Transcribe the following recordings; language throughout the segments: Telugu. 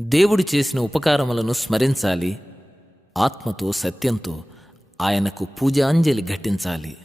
దేవుడు చేసిన ఉపకారములను స్మరించాలి. ఆత్మతో సత్యంతో ఆయనకు పూజాంజలి ఘటించాలి.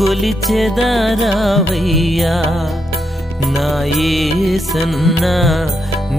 గొలిచెదారావయ్యా. నా ఏసన్న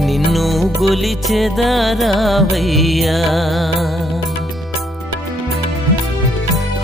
నిన్ను గొలిచెదారావయ్యా.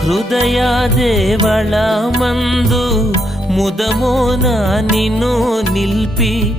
హృదయాదేవళ మందు ముదమోన నిన్ను నిల్పి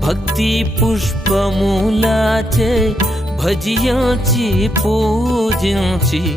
భక్తి పుష్పములాచే భజించి పూజించి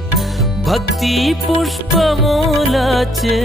భక్తి పుష్పములాచే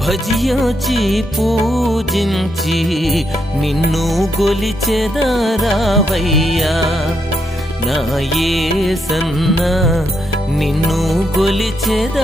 భజించి పూజించి నిన్ను గొలిచెదరావయ్యా నా సన్న నిన్ను గొలిచెదరావయ్యా